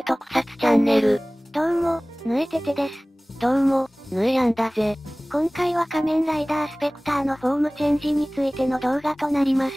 て特撮チャンネル。どうも、ぬえててです。どうも、ぬえやんだぜ。今回は仮面ライダースペクターのフォームチェンジについての動画となります。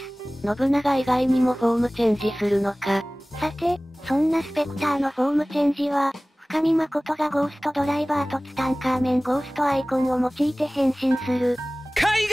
信長以外にもフォームチェンジするのか。さて、そんなスペクターのフォームチェンジは、深見誠がゴーストドライバーとツタンカーメンゴーストアイコンを用いて変身する。海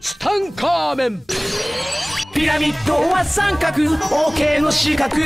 岸ツタンカーメンピラミッドは三角 OK の四角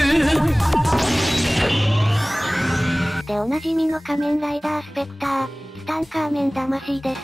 でおなじみの仮面ライダースペクター、ツタンカーメン魂です。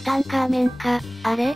ツタンカーメンか、あれ？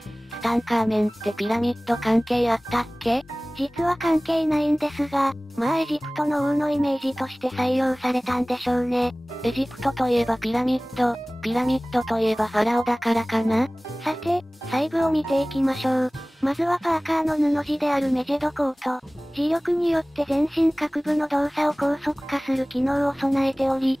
ツタンカーメンってピラミッド関係あったっけ？実は関係ないんですが、まあエジプトの王のイメージとして採用されたんでしょうね。エジプトといえばピラミッド、ピラミッドといえばファラオだからかな？さて、細部を見ていきましょう。まずはパーカーの布地であるメジェドコート。磁力によって全身各部の動作を高速化する機能を備えており、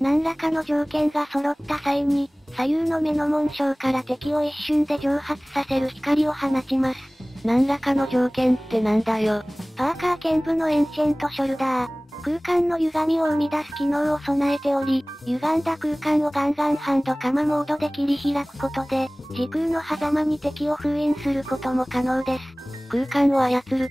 何らかの条件が揃った際に、左右の目の紋章から敵を一瞬で蒸発させる光を放ちます。何らかの条件ってなんだよ。パーカー剣部のエンチェントショルダー。空間の歪みを生み出す機能を備えており、歪んだ空間をガンガンハンドカマモードで切り開くことで、時空の狭間に敵を封印することも可能です。空間を操る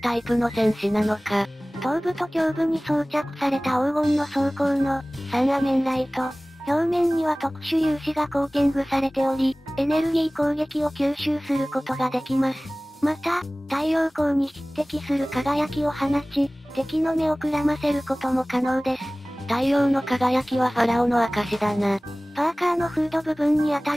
タイプの戦士なのか。頭部と胸部に装着された黄金の装甲の、サンアメンライト。表面には特殊粒子がコーティングされており、エネルギー攻撃を吸収することができます。また、太陽光に匹敵する輝きを放ち、敵の目をくらませることも可能です。太陽の輝きはファラオの証だな。パーカーのフード部分に当た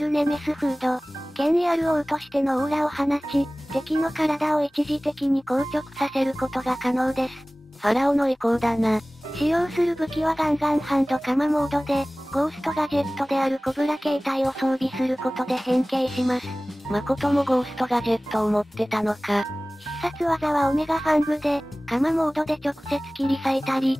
るネメスフード。権威ある王としてのオーラを放ち、敵の体を一時的に硬直させることが可能です。ファラオの意向だな。使用する武器はガンガンハンドカマモードで、ゴーストガジェットであるコブラ形態を装備することで変形します。誠もゴーストガジェットを持ってたのか。必殺技はオメガファングで、カマモードで直接切り裂いたり、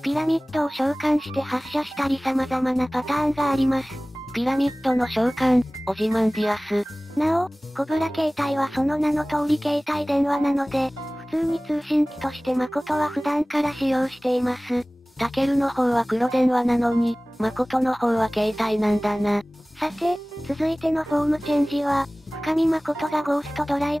ピラミッドを召喚して発射したり様々なパターンがあります。ピラミッドの召喚、オジマンディアス。なお、コブラ形態はその名の通り携帯電話なので、普通に通信機として誠は普段から使用しています。タケルの方は黒電話なのに、誠の方は携帯なんだな。さて、続いてのフォームチェンジは、深見誠がゴーストドライ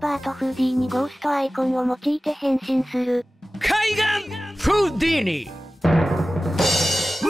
バーとフーディーにゴーストアイコンを用いて変身する。海岸フーディーに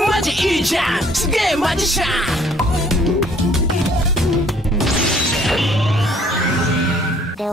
マジいいじゃんすげえマジシャン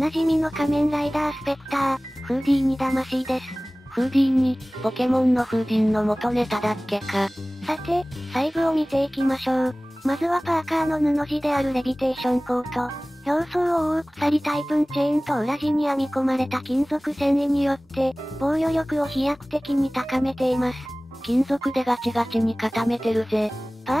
なじみの仮面ライダースペクター、フーディーに魂です。フーディーに、ポケモンの風神の元ネタだっけか。さて、細部を見ていきましょう。まずはパーカーの布地であるレビテーションコート。表層を覆う鎖タイプンチェーンと裏地に編み込まれた金属繊維によって、防御力を飛躍的に高めています。金属でガチガチに固めてるぜ。パ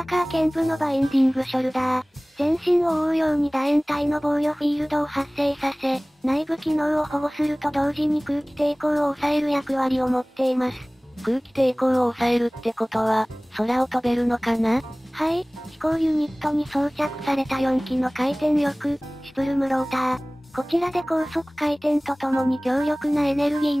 ーカー剣部のバインディングショルダー。全身を覆うように楕円体の防御フィールドを発生させ、内部機能を保護すると同時に空気抵抗を抑える役割を持っています。空気抵抗を抑えるってことは、空を飛べるのかな？はい、飛行ユニットに装着された4機の回転翼、シプルムローター。こちらで高速回転とともに強力なエネルギー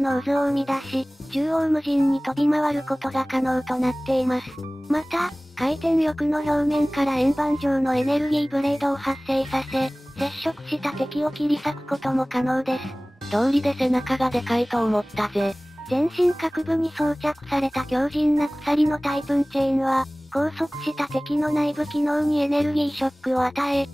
の渦を生み出し、縦横無尽に飛び回ることが可能となっています。また、回転翼の表面から円盤状のエネルギーブレードを発生させ、接触した敵を切り裂くことも可能です。通りで背中がでかいと思ったぜ。全身各部に装着された強靭な鎖のタイプンチェーンは、拘束した敵の内部機能にエネルギーショックを与え、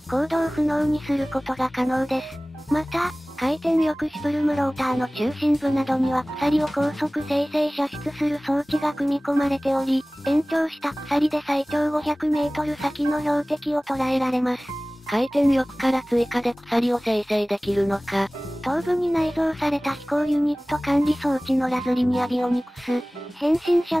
行動不能にすることが可能です。また、回転翼シプルムローターの中心部などには鎖を高速生成射出する装置が組み込まれており、延長した鎖で最長500メートル先の標的を捉えられます。回転翼から追加で鎖を生成できるのか。頭部に内蔵された飛行ユニット管理装置のラズリニアビオニクス。変身者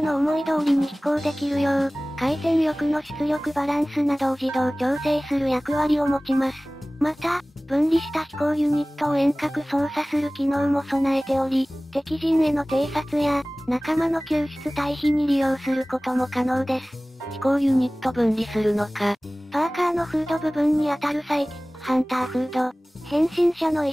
の思い通りに飛行できるよう、回転翼の出力バランスなどを自動調整する役割を持ちます。また、分離した飛行ユニットを遠隔操作する機能も備えており、敵陣への偵察や、仲間の救出退避に利用することも可能です。飛行ユニット分離するのか。パーカーのフード部分に当たるサイキックハンターフード。変身者の意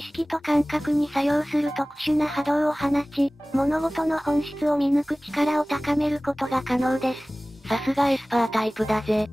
識と感覚に作用する特殊な波動を放ち、物事の本質を見抜く力を高めることが可能です。さすがエスパータイプだぜ。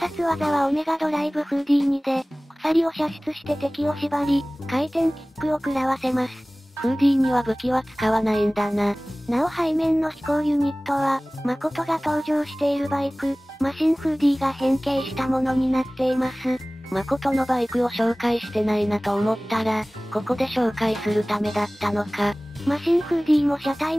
必殺技はオメガドライブフーディー2で、鎖を射出して敵を縛り、回転キックを食らわせます。フーディーには武器は使わないんだな。なお背面の飛行ユニットは、誠が登場しているバイク、マシンフーディーが変形したものになっています。誠のバイクを紹介してないなと思ったら、ここで紹介するためだったのか。マシンフーディーも車体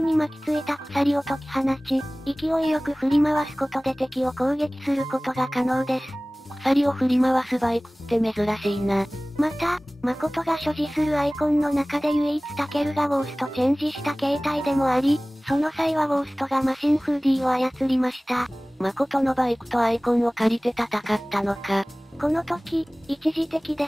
に巻きついた鎖を解き放ち、勢いよく振り回すことで敵を攻撃することが可能です。鎖を振り回すバイクって珍しいな。また、誠が所持するアイコンの中で唯一タケルがゴーストチェンジした形態でもあり、その際はゴーストがマシンフーディーを操りました。誠のバイクとアイコンを借りて戦ったのか。この時、一時的で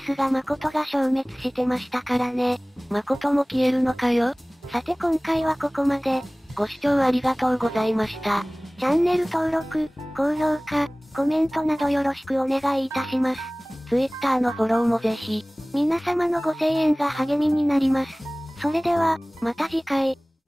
すが誠が消滅してましたからね。誠も消えるのかよさて今回はここまで。ご視聴ありがとうございました。チャンネル登録、高評価、コメントなどよろしくお願いいたします。Twitter のフォローもぜひ。皆様のご声援が励みになります。それでは、また次回。